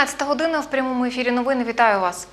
17 година в прямому ефірі новини. Вітаю вас.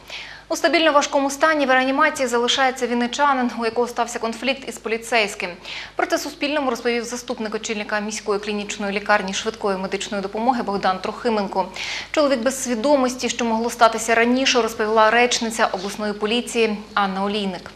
У стабільно важкому стані в реанімації залишається вінничанин, у якого стався конфлікт із поліцейським. Про це Суспільному розповів заступник очільника міської клінічної лікарні швидкої медичної допомоги Богдан Трохименко. Чоловік без свідомості, що могло статися раніше, розповіла речниця обласної поліції Анна Олійник.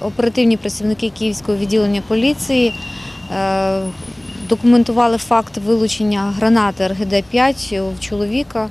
Оперативні працівники Київського відділення поліції е, документували факт вилучення гранати РГД-5 у чоловіка.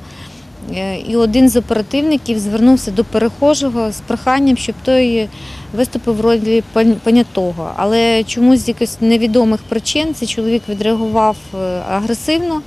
Е, І один з оперативників звернувся до перехожого з проханням, щоб той виступив в ролі пон- понятого. Але чомусь з якихось невідомих причин цей чоловік відреагував е, агресивно,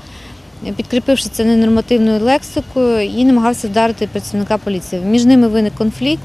підкріпивши це ненормативною лексикою і намагався вдарити працівника поліції. Між ними виник конфлікт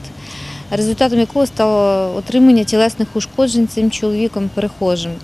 результатом якого стало отримання тілесних ушкоджень цим чоловіком перехожим. Е,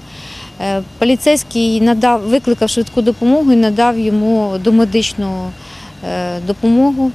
Поліцейський надав, викликав швидку допомогу і надав йому домедичну е, допомогу.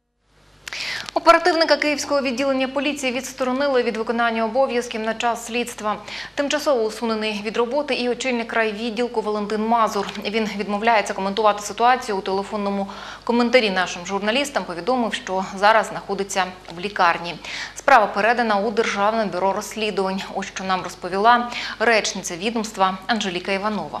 Оперативника Київського відділення поліції відсторонили від виконання обов'язків на час слідства. Тимчасово усунений від роботи і очільник райвідділку Валентин Мазур. Він відмовляється коментувати ситуацію у телефонному коментарі нашим журналістам. Повідомив, що зараз знаходиться в лікарні. Справа передана у Державне бюро розслідувань. Ось що нам розповіла речниця відомства Анжеліка Іванова.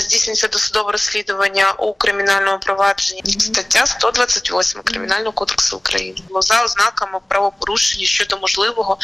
Здійснюється досудове розслідування у кримінальному провадженні. Стаття 128 Кримінального кодексу України за ознаками правопорушення щодо можливого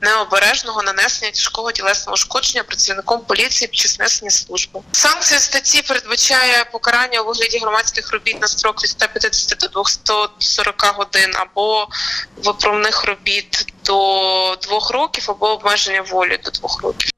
необережного нанесення тяжкого тілесного ушкодження працівником поліції під час несення служби. Санкція статті передбачає покарання у вигляді громадських робіт на строк від 150 до 240 годин або виправних робіт до двох років, або обмеження волі до двох років.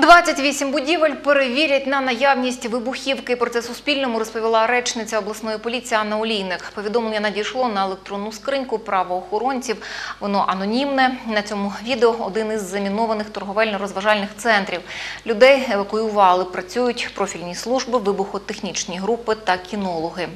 28 будівель перевірять на наявність вибухівки. Про це Суспільному розповіла речниця обласної поліції Анна Олійник. Повідомлення надійшло на електронну скриньку правоохоронців. Воно анонімне. На цьому відео один із замінованих торговельно-розважальних центрів. Людей евакуювали. Працюють профільні служби, вибухотехнічні групи та кінологи.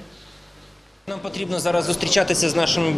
Нам потрібно зараз зустрічатися з нашими,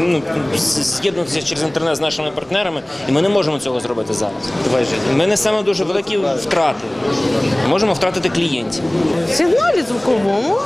ну, з'єднуватися через інтернет з нашими партнерами, і ми не можемо цього зробити зараз. У мене саме дуже великі втрати. Ми можемо втратити клієнтів. В сигналі звуковому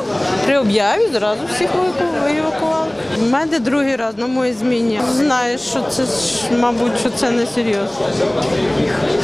при об'яві зразу всіх еваку- евакували. У мене другий раз на моїй зміні. Знаєш, що це ж, мабуть, що це не серйозно.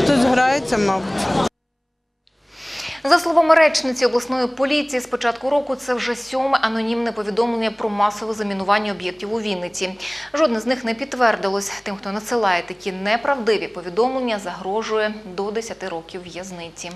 Хтось грається, мабуть. За словами речниці обласної поліції, з початку року це вже сьоме анонімне повідомлення про масове замінування об'єктів у Вінниці. Жодне з них не підтвердилось. Тим, хто надсилає такі неправдиві повідомлення, загрожує до 10 років в'язниці.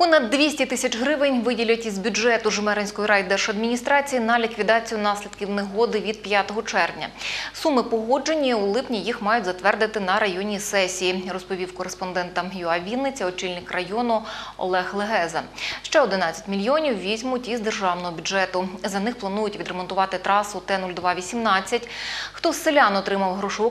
Понад 200 тисяч гривень виділять із бюджету Жмеринської райдержадміністрації на ліквідацію наслідків негоди від 5 червня. Суми погоджені, у липні їх мають затвердити на районній сесії, розповів кореспондентам ЮА Вінниця, очільник району Олег Легеза. Ще 11 мільйонів візьмуть із державного бюджету. За них планують відремонтувати трасу Т-0218. Хто з селян отримав грошову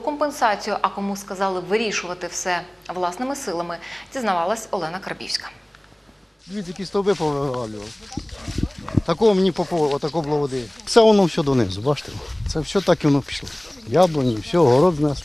компенсацію, а кому сказали вирішувати все власними силами, дізнавалась Олена Карбівська. Дивіться, які стовби повивалював. Такого мені попало, отако було води. Все воно все донизу, бачите? Це все так і воно пішло. Яблуні, все, город в нас.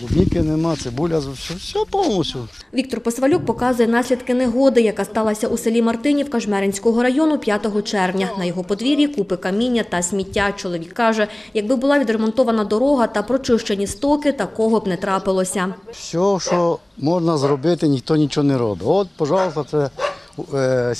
Клубніки нема, цибуля, все, все повністю. Віктор Посвалюк показує наслідки негоди, яка сталася у селі Мартинівка Жмеринського району 5 червня. На його подвір'ї купи каміння та сміття. Чоловік каже, якби була відремонтована дорога та прочищені стоки, такого б не трапилося. Все, що можна зробити, ніхто нічого не робить. От, пожалуйста, це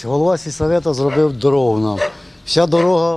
голова сільсовета зробив дорогу нам. Вся дорога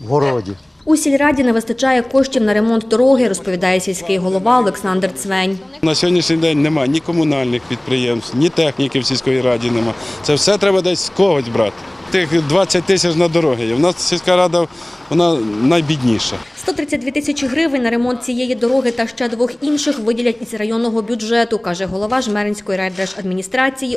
в городі. У сільраді не вистачає коштів на ремонт дороги, розповідає сільський голова Олександр Цвень. На сьогоднішній день немає ні комунальних підприємств, ні техніки в сільській раді немає. Це все треба десь з когось брати. Тих 20 тисяч на дороги. У нас сільська рада вона найбідніша. 132 тисячі гривень на ремонт цієї дороги та ще двох інших виділять із районного бюджету, каже голова Жмеринської райдержадміністрації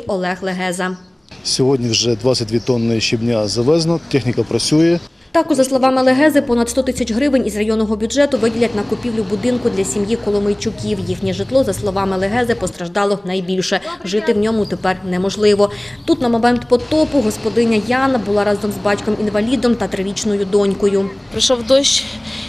Олег Легеза. Сьогодні вже 22 тонни щебня завезено, техніка працює. Також, за словами Легези, понад 100 тисяч гривень із районного бюджету виділять на купівлю будинку для сім'ї Коломийчуків. Їхнє житло, за словами Легези, постраждало найбільше. Жити в ньому тепер неможливо. Тут на момент потопу господиня Яна була разом з батьком-інвалідом та трирічною донькою. Прийшов дощ,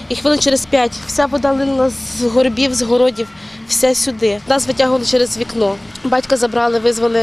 і хвилин через п'ять вся вода линула з горбів, з городів, все сюди. Нас витягували через вікно. Батька забрали, визвали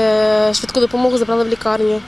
швидку допомогу, забрали в лікарню.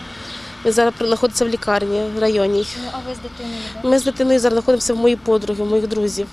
Він зараз знаходиться в лікарні районній. а ви з дитиною? Ми з дитиною зараз знаходимося в моїй подруги, в моїх друзів.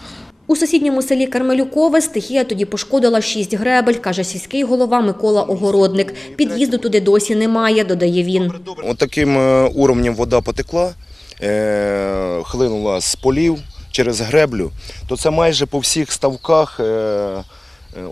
У сусідньому селі Кармелюкове стихія тоді пошкодила шість гребель, каже сільський голова Микола Огородник. Під'їзду туди досі немає, додає він. Отаким е, уровнем вода потекла, е, хлинула з полів через греблю, то це майже по всіх ставках е, е,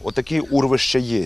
отакі урвища є.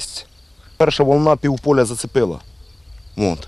Перша волна півполя зацепила. От.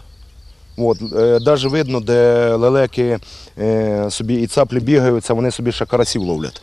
От. Е, Даже видно, де лелеки е, собі і цаплі бігаються, вони собі ще карасів ловлять.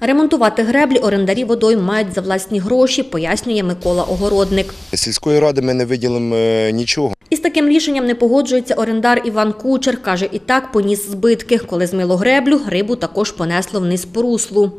Ремонтувати греблі орендарі водойм мають за власні гроші, пояснює Микола Огородник. З Сільської ради ми не виділимо е, нічого. Із таким рішенням не погоджується орендар Іван Кучер. Каже, і так поніс збитки. Коли змило греблю, рибу також понесло вниз по руслу.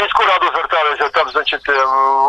Сільську раду зверталися, там, значить, е,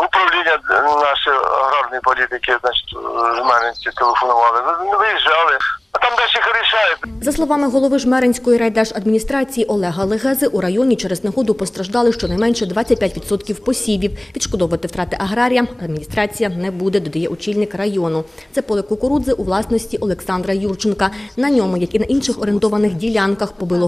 управління нашої аграрної політики, значить, з мене телефонували. Не виїжджали, а там далі їх рішають. За словами голови Жмеринської райдержадміністрації Олега Легези, у районі через негоду постраждали щонайменше 25% посівів. Відшкодовувати втрати аграріям адміністрація не буде, додає очільник району. Це поле кукурудзи у власності Олександра Юрченка. На ньому, як і на інших орендованих ділянках, побило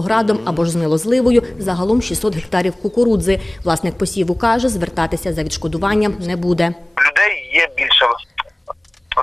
градом або ж змило зливою, загалом 600 гектарів кукурудзи. Власник посіву каже, звертатися за відшкодуванням не буде. Людей є більше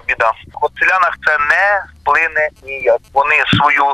біда. От селянах це не вплине ніяк. Вони свою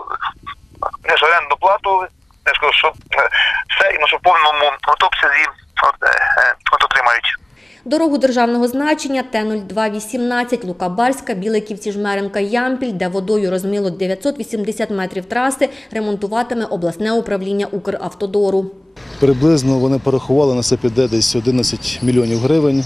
не ж орендну плату, я ж кажу, що е, все і що повному обсязі от, е, е, от отримають. Дорогу державного значення Т-0218 Лука-Барська, Біликівці, Жмеренка, Ямпіль, де водою розмило 980 метрів траси, ремонтуватиме обласне управління Укравтодору. Приблизно вони порахували на це піде десь 11 мільйонів гривень,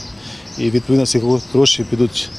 і відповідно ці гроші підуть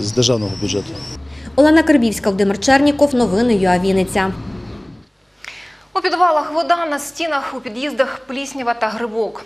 з державного бюджету. Олена Карбівська, Володимир Черніков, новини ЮА Вінниця. У підвалах вода, на стінах, у під'їздах пліснява та грибок.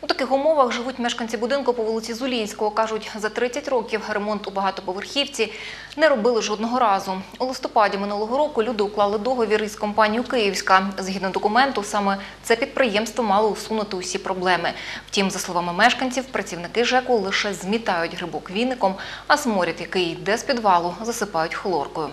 У таких умовах живуть мешканці будинку по вулиці Зулінського. Кажуть, за 30 років ремонт у багатоповерхівці не робили жодного разу. У листопаді минулого року люди уклали договір із компанією Київська. Згідно документу, саме це підприємство мало усунути усі проблеми. Втім, за словами мешканців, працівники ЖЕКу лише змітають грибок віником, а сморід, який йде з підвалу, засипають хлоркою.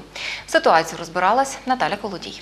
В ситуації розбиралась Наталя Колодій.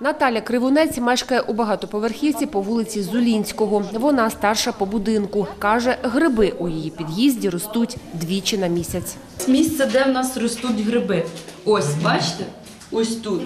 Наталя Кривунець мешкає у багатоповерхівці по вулиці Зулінського. Вона старша по будинку. Каже, гриби у її під'їзді ростуть двічі на місяць. Місце, де в нас ростуть гриби. Ось, бачите? Ось тут.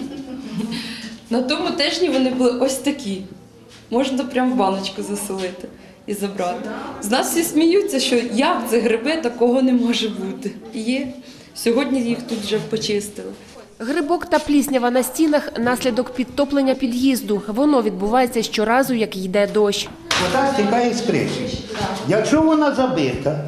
На тому тижні вони були ось такі. Можна прямо в баночку заселити і забрати. З нас всі сміються, що як це гриби, такого не може бути. Є. Сьогодні їх тут вже почистили. Грибок та пліснява на стінах – наслідок підтоплення під'їзду. Воно відбувається щоразу, як йде дощ. Вода стікає з криші. Якщо вона забита,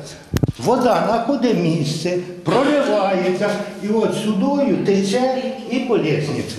вода знаходить місце, проривається і от сюдою тече і по лісниці.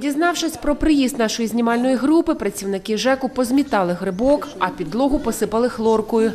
Дізнавшись про приїзд нашої знімальної групи, працівники ЖЕКу позмітали грибок, а підлогу посипали хлоркою.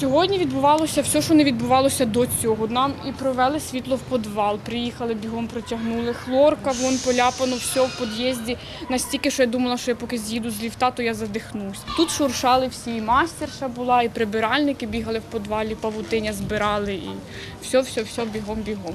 Сьогодні відбувалося все, що не відбувалося до цього. Нам і провели світло в підвал. Приїхали, бігом протягнули. Хлорка, вон поляпано, все в під'їзді. Настільки, що я думала, що я поки з'їду з ліфта, то я задихнусь. Тут шуршали всі, і мастерша була, і прибиральники бігали в підвалі, павутиння збирали, і все, все, все, бігом, бігом.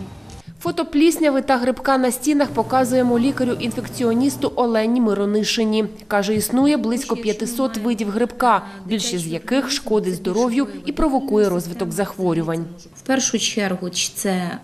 Фото плісняви та грибка на стінах показуємо лікарю-інфекціоністу Олені Миронишині. Каже, існує близько 500 видів грибка, більшість з яких шкодить здоров'ю і провокує розвиток захворювань. В першу чергу це е,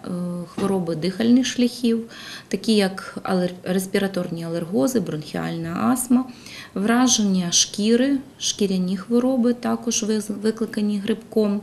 хвороби дихальних шляхів, такі як респіраторні алергози, бронхіальна астма, враження шкіри, шкіряні хвороби, також викликані грибком.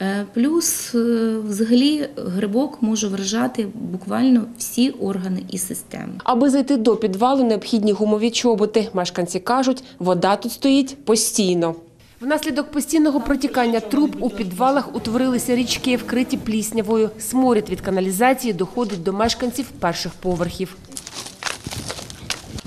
Е, Плюс, е, взагалі, грибок може вражати буквально всі органи і системи. Аби зайти до підвалу, необхідні гумові чоботи. Мешканці кажуть, вода тут стоїть постійно. Внаслідок постійного протікання труб у підвалах утворилися річки, вкриті пліснявою. Сморід від каналізації доходить до мешканців перших поверхів.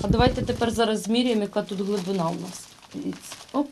А давайте тепер зараз зміряємо, яка тут глибина у нас. Оп.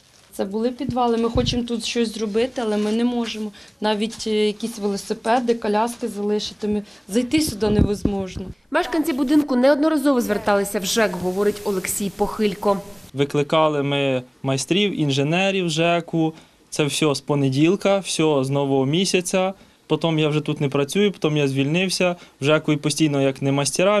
Це були підвали. Ми хочемо тут щось зробити, але ми не можемо. Навіть е, якісь велосипеди, коляски залишити. Ми... Зайти сюди невозможно. Мешканці будинку неодноразово зверталися в ЖЕК, говорить Олексій Похилько. Викликали ми майстрів, інженерів ЖЕКу. Це все з понеділка, все з нового місяця. Потім я вже тут не працюю, потім я звільнився. Вже коли постійно як не мастера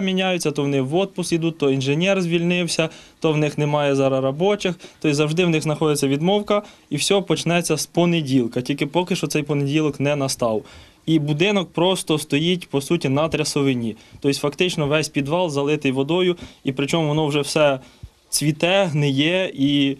міняються, то вони в відпуск йдуть, то інженер звільнився, то в них немає зараз робочих, то завжди в них знаходиться відмовка, і все почнеться з понеділка. Тільки поки що цей понеділок не настав. І будинок просто стоїть по суті на трясовині. Тобто, фактично, весь підвал залитий водою, і причому воно вже все цвіте, гниє і.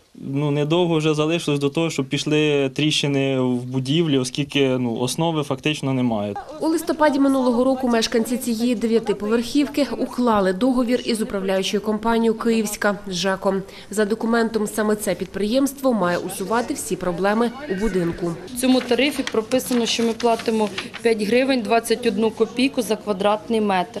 Ну, недовго вже залишилось до того, щоб пішли тріщини в будівлі, оскільки ну, основи фактично немає. У листопаді минулого року мешканці цієї дев'ятиповерхівки уклали договір із управляючою компанією Київська з ЖЕКом. За документом саме це підприємство має усувати всі проблеми у будинку. В цьому тарифі прописано, що ми платимо 5 гривень 21 копійку за квадратний метр.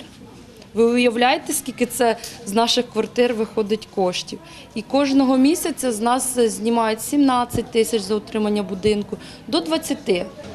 Ви уявляєте, скільки це з наших квартир виходить коштів? І кожного місяця з нас знімають 17 тисяч за утримання будинку до 20.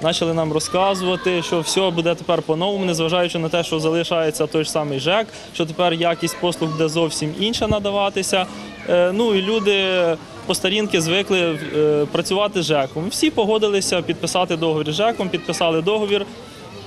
Почали нам розказувати, що все буде тепер по-новому, незважаючи на те, що залишається той ж самий ЖЕК, що тепер якість послуг буде зовсім інша надаватися. Е, Ну і люди по старінки звикли е, працювати з ЖЕКом. Всі погодилися підписати договір з ЖЕКом, підписали договір.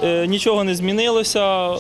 Е, Нічого не змінилося.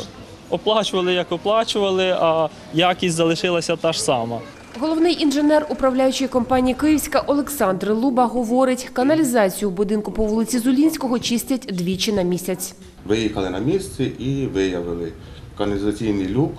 Оплачували, як оплачували, а якість залишилася та ж сама. Головний інженер управляючої компанії Київська Олександр Луба говорить, каналізацію будинку по вулиці Зулінського чистять двічі на місяць. Виїхали на місце і виявили каналізаційний люк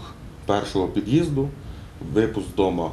першого під'їзду, випуск дома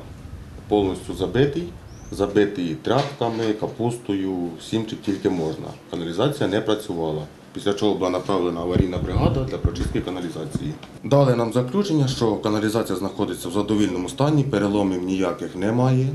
повністю забитий, забитий тряпками, капустою, всім чим тільки можна. Каналізація не працювала. Після чого була направлена аварійна бригада для прочистки каналізації. Дали нам заключення, що каналізація знаходиться в задовільному стані, переломів ніяких немає.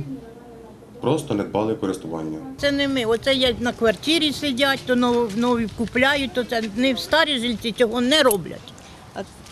Просто не дбали користування. Це не ми. Оце я на квартирі сидять, то нові, нові купляють, то це не в старі жильці цього не роблять.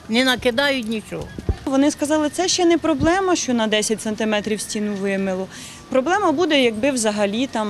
Не накидають нічого. Вони сказали, це ще не проблема, що на 10 сантиметрів стіну вимило. Проблема буде, якби взагалі там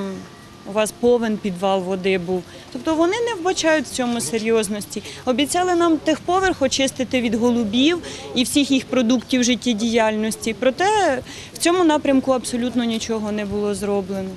у вас повен підвал води був. Тобто вони не вбачають в цьому серйозності. Обіцяли нам техповерх очистити від голубів і всіх їх продуктів життєдіяльності. Проте в цьому напрямку абсолютно нічого не було зроблено.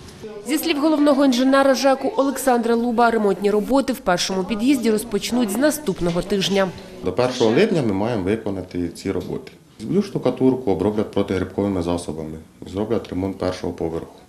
Зі слів головного інженера ЖЕКу Олександра Луба, ремонтні роботи в першому під'їзді розпочнуть з наступного тижня. До 1 липня ми маємо виконати ці роботи. Зб'ють штукатурку, оброблять протигрибковими засобами, зроблять ремонт першого поверху.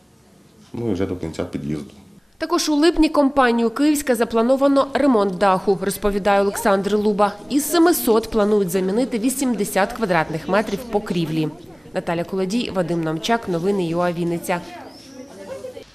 Ну і вже до кінця під'їзду. Також у липні компанію Київська заплановано ремонт даху, розповідає Олександр Луба. Із 700 планують замінити 80 квадратних метрів покрівлі. Наталя Колодій, Вадим Намчак, новини ЮА Вінниця.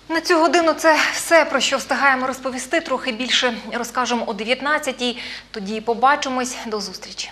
На цю годину це все, про що встигаємо розповісти. Трохи більше розкажемо о 19-й. Тоді побачимось. До зустрічі.